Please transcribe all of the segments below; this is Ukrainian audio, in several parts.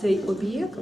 Цей об'єкт,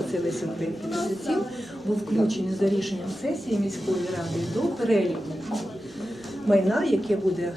оце Лесі Українки 37, був включений за рішенням сесії міської ради до переліку майна, яке буде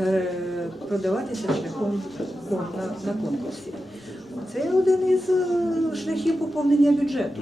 е, продаватися шляхом на, конкурсі. Це один із е, шляхів поповнення бюджету.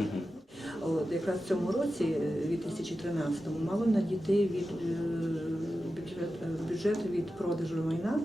От, якраз в цьому році, е, 2013-му, мало надійти від е, бюджету від продажу майна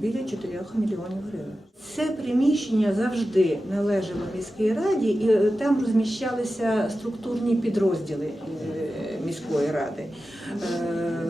біля 4 мільйонів гривень. Це приміщення завжди належало міській раді, і е, там розміщалися структурні підрозділи е, міської ради. Е,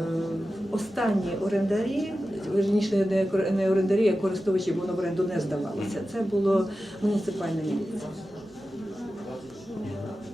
Останні орендарі, верніше не орендарі, а користувачі, бо в оренду не здавалося. Це було муніципальна міліція.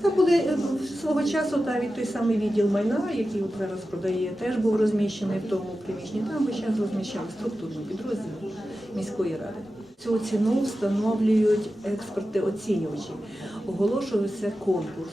Та були е, свого часу навіть той самий відділ майна, який от зараз продає, теж був розміщений в тому приміщенні. Там весь час розміщали структурні підрозділи міської ради. Цю ціну встановлюють експерти оцінювачі. Оголошується конкурс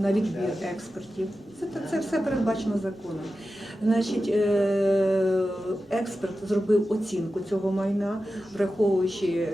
на відбір експертів. Це, це все передбачено законом. Значить, е, експерт зробив оцінку цього майна, враховуючи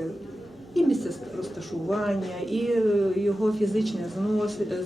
і місце розташування, і е, його фізичне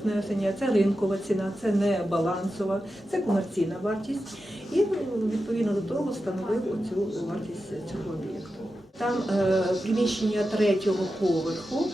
знесення, це ринкова ціна, це не балансова, це комерційна вартість. І е, відповідно до того встановив оцю вартість цього об'єкту. Там е, приміщення третього поверху,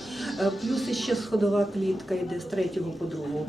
плюс ще сходова клітка йде з третього по другого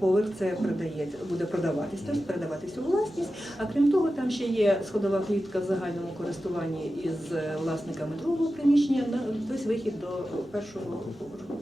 поверх. Це продається, буде продаватись, тобто передаватись у власність. А крім того, там ще є сходова клітка в загальному користуванні із власниками другого приміщення, тобто вихід до першого поверху.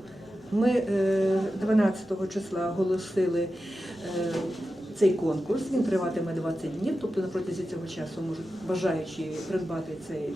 Ми е, 12 числа оголосили е, цей конкурс. Він триватиме 20 днів, тобто на протязі цього часу можуть бажаючі придбати цей, е,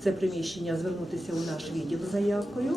це приміщення, звернутися у наш відділ з заявкою.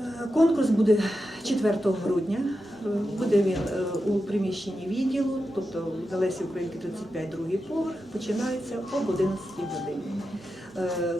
Е, Конкурс буде 4 грудня. Е, Буде він е, у приміщенні відділу, тобто в Лесі Українки 35, другий поверх, починається об 11 годині.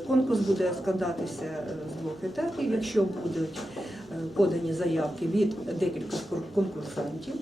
Конкурс буде складатися з двох етапів. Якщо будуть подані заявки від декількох конкурсантів,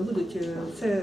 будуть це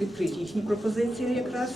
відкриті їхні пропозиції якраз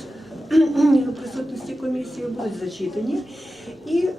присутності комісії, будуть зачитані. І, е,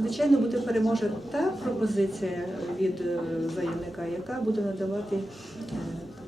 звичайно, буде переможе та пропозиція від е, заявника, яка буде надавати е,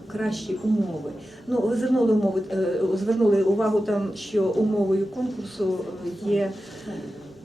кращі умови. Ну, ви звернули умови, звернули увагу там, що умовою конкурсу є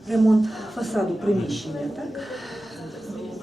ремонт фасаду приміщення, так?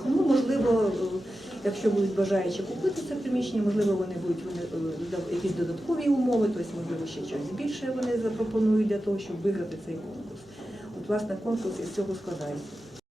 Ну, можливо, якщо будуть бажаючі купити це приміщення, можливо, вони будуть вони, е, якісь додаткові умови, тобто, можливо, ще щось більше вони запропонують для того, щоб виграти цей конкурс. От, власне, конкурс із цього складається.